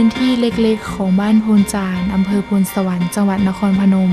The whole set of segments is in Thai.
พื้นที่เล็กๆ ของบ้านโพนจานอำเภอโพนสวรรค์จังหวัดนครพนม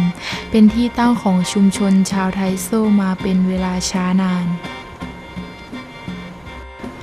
เป็นที่ตั้งของชุมชนชาวไทโซมาเป็นเวลาช้านาน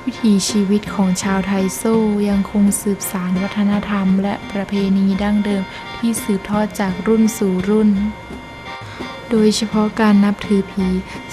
วิถีชีวิตของชาวไทโซยังคงสืบสานวัฒนธรรม และประเพณีดั้งเดิมที่สืบทอดจากรุ่นสู่รุ่นโดยเฉพาะการนับถือผี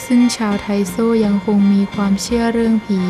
ซึ่งชาวไทโซยังคงมีความเชื่อเรื่องผี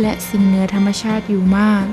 และสิ่งเหนือธรรมชาติอยู่มาก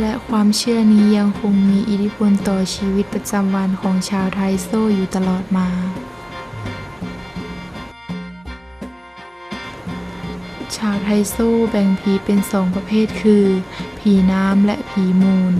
และความเชื่อนี้ยังคงมีอิทธิพลต่อชีวิตประจำวันของชาวไทโซอยู่ตลอดมา ชาวไทโซแบ่งผีเป็นสองประเภทคือ ผีน้ำและผีมูล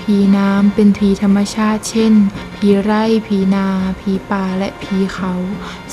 ผีน้ำเป็นผีธรรมชาติเช่น ผีไร่ ผีนา ผีป่าและผีเขา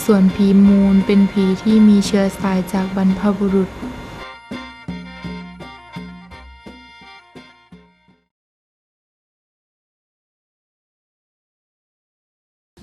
ส่วนผีมูลเป็นผีที่มีเชื้อสายจากบรรพบุรุษ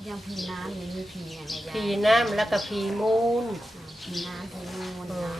ยังพีน้ำยังมีพีอย่างไรผีน้ำแล้วก็ผีมูลพีน้ำพีนูนอืม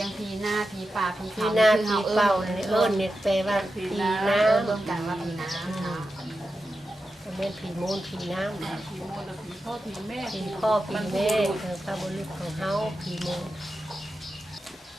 ยังพีหน้าพีป่าพีผีเขาหน้าคือผีเฮาเป่าเอิ้เนี่ยนเอิ้นเนี่ยแปลว่าผีน้น้ำรวมกันว่าพีน้ำค่ะำก็เป็นผีมูลผีน้ำผีโมนะผีพ่อผีแม่ผีพ่อผีแม่เออพระบุรุษของเฮาผีมูล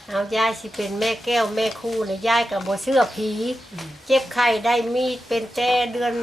เอายายสิเป็นแม่แก้วแม่คู่นะยายกับบ่เชื่อผีเจ็บไข้ได้มีดเป็นแต่เดือน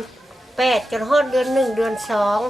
แปดจนฮอดเดือนหนึ่งเดือนสอง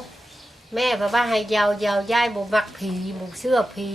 แม่บอกว่าให้ยาวยาวยายบ่มักผีบ่เชื่อผี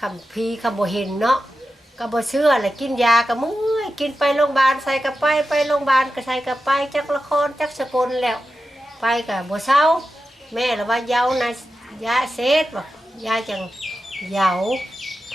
คำผีคำบ่เห็นเนาะก็บ่เชื่อแหละกินยาก็มื้อยกินไปโรงพยาบาลใส่กระไปไปโรงพยาบาลก็ใส่กระไปจักละครจักสกลแล้ว ไปก็บ่เศร้า แม่ละว่ายาวนะยาเซตบอกยาจังเหยา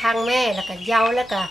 ทางแม่แล้วก็เยาแล้วก็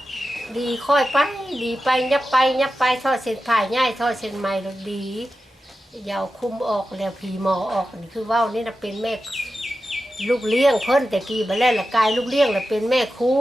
ดีค่อยไปดีไปยับไปยับไปทอดเส้นผ่าง่ายทอดเส้นใหม่แล้วดี ยาคุมออกแล้วผีหมอออกนี่คือเว้านี่นะเป็นแม่ลูกเลี้ยงเพิ่นแต่กี้บัดแล้วละกายลูกเลี้ยงแล้วเป็นแม่ครู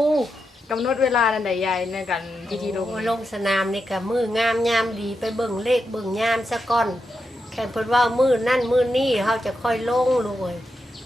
กำหนดเวลานันใดยายในการพิธีลงโอ้ลงสนามนี่ก็มืองามยามดีไปเบิ่งเลขเบิ่งยามซะก่อนแค่เพิ่นว่ามือนั่นมือนี่เฮาจะค่อยลงรวย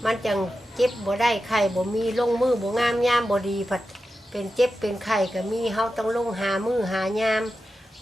มันจังเจ็บบ่ได้ไข้บ่มีลงมือบ่งามยามบ่ดีผัดเป็นเจ็บเป็นไข้ก็มีเฮาต้องลงหามือหายาม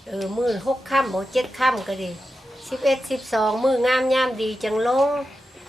เออมือหกค่ำบ่เจ็ดค่ำก็ดี 11 12มืองามยามดีจังลง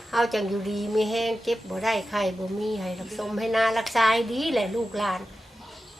เฮาจังอยู่ดีมีแห้งเจ็บบ่ได้ไข้บ่มีให้รักสมให้นารักษาให้ดีแหละลูกหลาน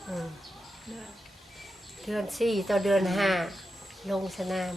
อืมเดือนสี่ต่อเดือนห้าลงสนาม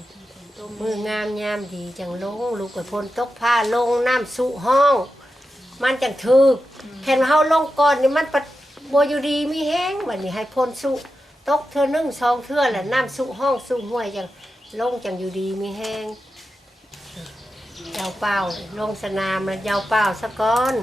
มืองามยามดีจังลง ลูกกับพลตกผ้าลงน้ำสุห้อง มันจังถึกเห็นว่าเฮาลงก่อนนี่มันปะบัวอยู่ดีมีแห้งวันนี้ให้พลสุตกเธอนึ่งสองเทื่อแหละน้ำสุห้องสุห้วยจัง ลงจังอยู่ดีมีแห้งยาวเปล่าลงสนามแล้วยาวเปล่าสะก้อน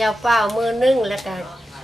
ยาวเปล่ามือนึ่งแล้วก็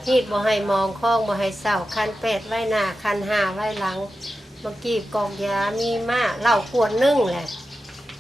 ฮีดบ่ให้มองคล้องบ่ให้เศร้าคันแปดไว้หน้าคันห้าไว้หลังเมื่อกี้กอกยามีมาเหล้าขวดนึ่งแหละ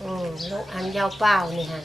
อืมลูกอันยาวเปล่านี่ฮะ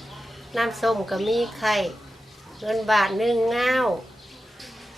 น้ำส้มก็มีไข่เงินบาทหนึ่งเงา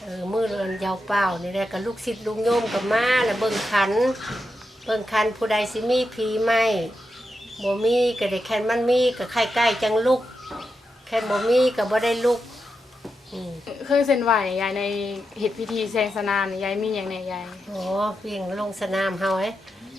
เออมือเรือนยาวเปล่านี่แหละกับลูกศิษย์ลุงโยมกับมาแล้วเบิ่งขัน เบิ่งขันผู้ใดสิมีผีไหมบ่มีก็ได้แค่นมันมีก็ไข่ใกล้จังลุก แค่นบ่มีก็บ่ได้ลุกอืมเคยเซ็นไหวยายในเหตุพิธีแซงสนานยายมีอย่างในยายโอ้เพียงลงสนามเฮาไอ้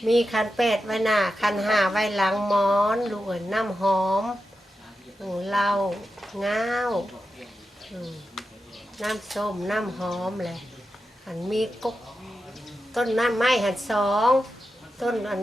มีคันเป็ดไว้หน้าคันห้าไว้หลังหมอนลูกเอ๋ยน้ำหอมอืมเหล้าง้าวอืมน้ำส้มน้ำหอมแหละหันมีกกต้นน้ำไม้หันสอง ต้นอัน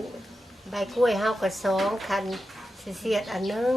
ใบกล้วยเฮาก็สองคันเสียดอันหนึง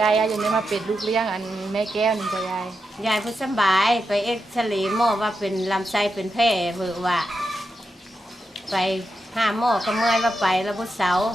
ยายยายยังได้มาเป็นลูกเลี้ยงอันแม่แก้วนี่จ้ะยายยายผู้สำบายไปเอ็กซเรย์หมอว่าเป็นลำไส้เป็นแผลเบอว่า ไปห้าหมอก็เมื่อยว่าไปแล้วพุธเสาร์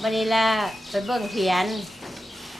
วันนี้ละไปเบิ่งเทียน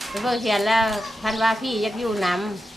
ไปเบิ่งเทียนแล้วพันว่าพี่ยักอยู่น้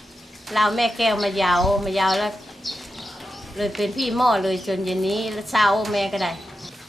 ำเราเอาแม่แก้วมาเยาวมาเยาวแล้ว เลยเป็นพี่หม้อเลยจนเย็นนี้แล้วเช้าแม่ก็ได้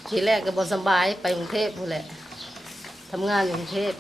ทีแรกก็บสบายไปกรุงเทพพู้นแหละทำงานอยู่กรุงเทพ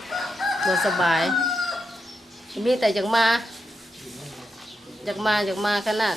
บสบาย มีแต่อยากมาอยากมาอยากมาขนาด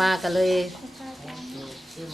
มาก็เลย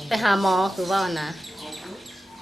ไปหาหมอคือว่านะ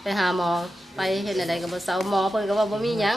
ไปหาหมอไปเห็นอะไรกับบเสาหมอเพิ่นก็ว่าบ่มีหยัง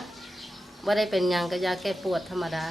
บ่ได้เป็นหยังก็ยาแก้ปวดธรรมดา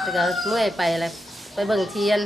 แต่ก็เมื่อยไปอะไรไปเบิ่งเทียน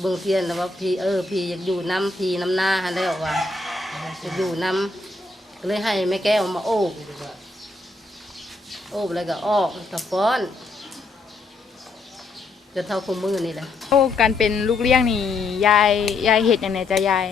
เบิ่งเทียนแล้วว่าพี่เออพี่อยากอยู่น้ำพี่น้ำหน้าหั้นแล้วว่าอยากอยู่น้ำก็เลยให้แม่แก้วมาโอบโอบแล้วก็ออกกับฟ้อนจนเท่าคุมมือนี่แหละโอ้การเป็นลูกเลี้ยงนี่ยายยายเฮ็ดจังไดจ้ะยาย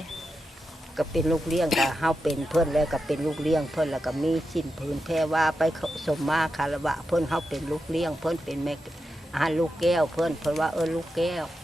ก็เป็นลูกเลี้ยงก็เฮาเป็นเพิ่นแล้วก็เป็นลูกเลี้ยงเพิ่นแล้วก็มีสิ้นพื้นแพ่ว่าไปเขาสมมาคารวะเพิ่นเฮาเป็นลูกเลี้ยงเพิ่นเป็นแม่อาหารลูกแก้วเพิ่นเพิ่นว่าเออลูกแก้วเฮ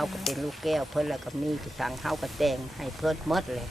าก็เป็นลูกแก้ว เพิ่นแล้วก็มีสั่งเฮาก็แต่งให้เพิ่นหมดเลย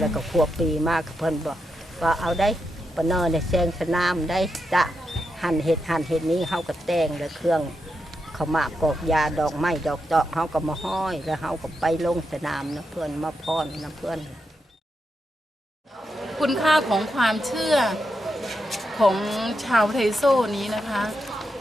แล้วก็ควบปีมากเพิ่นบอกว่าเอาได้ปะเนอในแซงสนามได้จะหั่นเห็ดหั่นเห็ดนี้เฮาก็แต่งแล้วเครื่องเขาวหมากกอกยาดอกไม้ดอกจอกเฮาก็มาห้อยแล้วเฮาก็ไปลงสนามนะเพื่อนมาพรนะเพื่อน คุณค่าของความเชื่อของชาวไทโซนี้นะคะ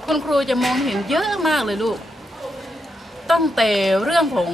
คุณครูจะมองเห็นเยอะมากเลยลูก ตั้งแต่เรื่องของ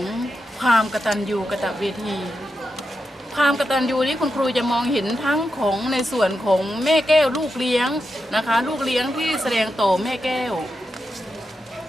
ความกตัญญูกะตเวที ความกตัญญูนี้คุณครูจะมองเห็นทั้งของในส่วนของแม่แก้วลูกเลี้ยงนะคะ ลูกเลี้ยงที่แสดงโตแม่แก้ว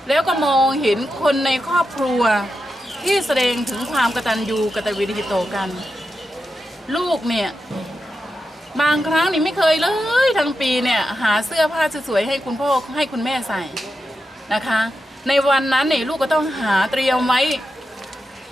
แล้วก็มองเห็นคนในครอบครัวที่แสดงถึงความกตัญญูกะตเวทีต่อกัน ลูกเนี่ยบางครั้งนี่ไม่เคยเลยทั้งปีเนี่ยหาเสื้อผ้าสวยๆให้คุณพ่อให้คุณแม่ใส่นะคะ ในวันนั้นเนี่ยลูกก็ต้องหาเตรียมไว้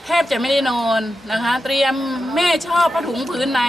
แทบจะไม่ได้นอนนะคะ เตรียมแม่ชอบผ้าถุงผืนไหน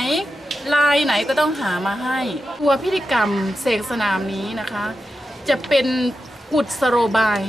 ลายไหนก็ต้องหามาให้ ตัวพิธีกรรมเสกสนามนี้นะคะ จะเป็นกุศโลบาย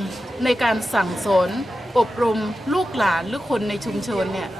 ในการสั่งสอนอบรมลูกหลานหรือคนในชุมชนเนี่ย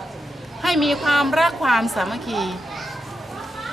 ให้มีความรักความสามัคคี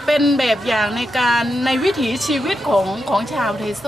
เป็นแบบอย่างในการในวิถีชีวิตของของชาวไทโซ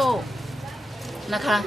นะคะ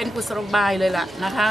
เป็นกุศโลบายเลยล่ะนะคะ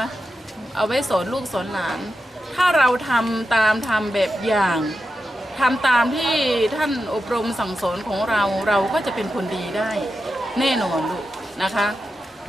เอาไว้สอนลูกสอนหลาน ถ้าเราทำตามทำแบบอย่างทำตามที่ท่านอบรมสั่งสอนของเราเราก็จะเป็นคนดีได้ แน่นอนลูกนะคะ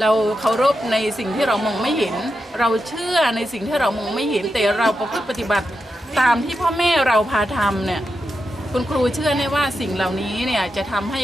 เราเคารพในสิ่งที่เรามองไม่เห็น เราเชื่อในสิ่งที่เรามองไม่เห็น แต่เราประพฤติปฏิบัติตามที่พ่อแม่เราพาทำเนี่ยคุณครูเชื่อแน่ว่าสิ่งเหล่านี้เนี่ยจะทำให้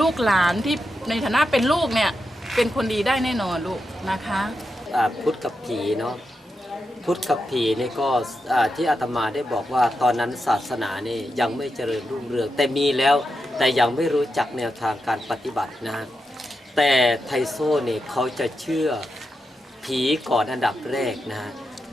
ลูกหลานที่ในฐานะเป็นลูกเนี่ย เป็นคนดีได้แน่นอนลูกนะคะอ่าพุทธกับผีเนาะพุทธกับผีนี่ก็อ่าที่อาตมาได้บอกว่าตอนนั้นศาสนานี่ยังไม่เจริญรุ่งเรืองแต่มีแล้วแต่ยังไม่รู้จักแนวทางการปฏิบัตินะแต่ไทโซเนี่ยเขาจะเชื่อผีก่อนอันดับแรกนะ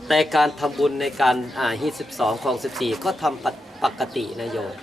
แต่การทำบุญในการอ่าฮีสิบสองของสิบสี่ก็ทำปกปกตินะโยม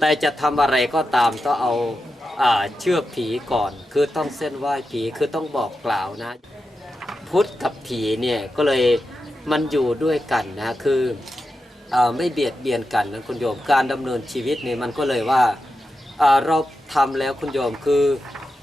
แต่จะทำอะไรก็ตามต้องเอา เชื่อผีก่อน คือต้องเส้นไหว้ผีคือต้องบอกกล่าวนะ พุทธกับผีเนี่ยก็เลยมันอยู่ด้วยกันนะคืออไม่เบียดเบียนกันนะคุณโยมการดำเนินชีวิตเนี่ยมันก็เลยว่าเราทำแล้วคุณโยมคือ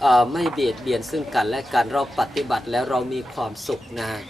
อไม่เบียดเบียนซึ่งกันและกันเราปฏิบัติแล้วเรามีความสุขนะฮะ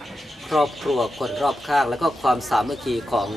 ครอบครัวคนรอบข้าง แล้วก็ความสามัคคีของ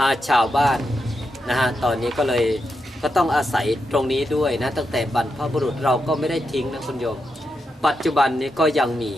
อาชาวบ้านนะฮะตอนนี้ก็เลย ก็ต้องอาศัยตรงนี้ด้วยนะตั้งแต่บรรพบุรุษเราก็ไม่ได้ทิ้งนะคุณโยม ปัจจุบันนี้ก็ยังมี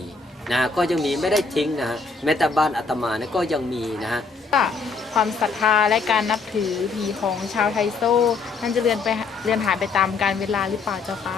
นะก็ยังมีไม่ได้ทิ้งนะฮะแม้แต่บ้านอาตมาเนี่ยก็ยังมีนะฮะว่าความศรัทธาและการนับถือผีของชาวไทโซนั่นจะเลือนไปเลือนหายไปตามการเวลาหรือเปล่าเจ้าคะ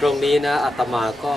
ตรงนี้นะอาตมาก็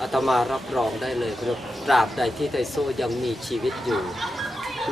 อาตมารับรองได้เลยคุณผู้ชมตราบใดที่ไทโซยังมีชีวิตอยู่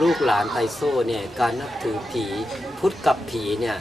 ลูกหลานไทโซเนี่ยการนับถือผีพุทธกับผีเนี่ย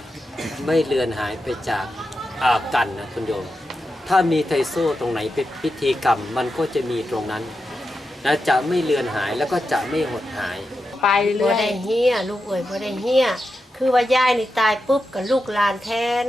ไม่เลือนหายไปจากอากันนะคุณโยม ถ้ามีไทโซตรงไหนเป็นพิธีกรรม มันก็จะมีตรงนั้นนะจะไม่เลือนหายแล้วก็จะไม่หดหาย ไปบ่เรื่อยได้เฮียลูกเอ้ยบ่ได้เฮียคือว่ายายนี่ตายปุ๊บกับลูกหลานแทน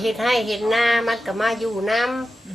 เฮ็ดให้เฮ็ดหน้ามันก็มาอยู่น้ำ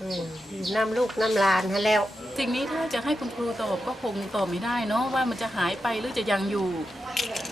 อืมอยู่น้ำลูกน้ำหลานฮะแล้ว สิ่งนี้ถ้าจะให้คุณครูตอบก็คงตอบไม่ได้เนาะว่ามันจะหายไปหรือจะยังอยู่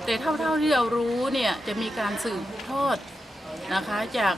แต่เท่าๆที่เรารู้เนี่ยจะมีการสืบทอดนะคะจาก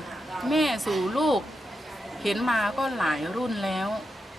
แม่สู่ลูกเห็นมาก็หลายรุ่นแล้ว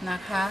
นะคะ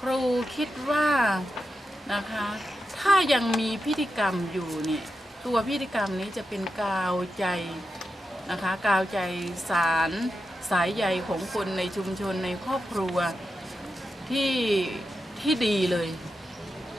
ครูคิดว่านะคะ ถ้ายังมีพิธีกรรมอยู่เนี่ยตัวพิธีกรรมนี้จะเป็นกาวใจนะคะกาวใจสารสายใยของคนในชุมชนในครอบครัว ที่ที่ดีเลย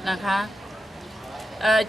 นะคะ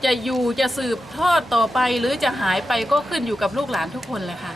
จะอยู่จะสืบทอดต่อไปหรือจะหายไปก็ขึ้นอยู่กับลูกหลานทุกคนเลยค่ะ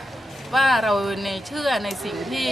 ว่าเราในเชื่อในสิ่งที่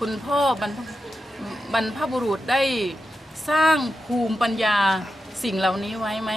คุณพ่อบรรพบรรพบุรุษได้สร้างภูมิปัญญาสิ่งเหล่านี้ไว้ไหม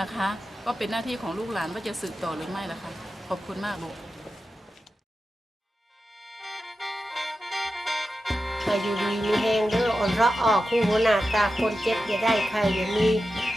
นะคะ ก็เป็นหน้าที่ของลูกหลานว่าจะสืบต่อหรือไม่ละคะขอบคุณมากลูก ให้อยู่ดีมีแหงเด้ออ่อนเราะออกคู่หัวหน้าตาคนเจ็บอย่าได้ใครอย่ามี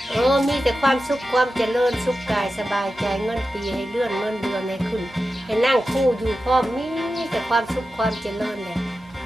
เออมีแต่ความสุขความเจริญสุขกายสบายใจเงินปีให้เลื่อนเงินเดือนให้ขึ้น ให้นั่งคู่อยู่พร้อมมีแต่ความสุขความเจริญแหละ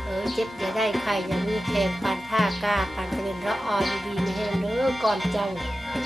เออเจ็บอย่าได้ใครอย่ามีแขนปานท่ากล้าปานเตือนเราะอออยู่ดีมีแหงเด้อก่อนเจ้า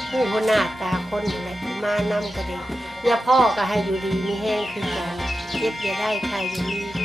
คู่หัวหน้าตาคนนี่แหละมานำกระเด็กอย่าพ่อก็ให้อยู่ดีมีแหงคือกันเจ็บอย่าได้ใครอย่ามี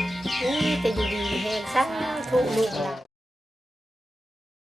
นี่จะอยู่ดีแห่งสาธุลูกหลาน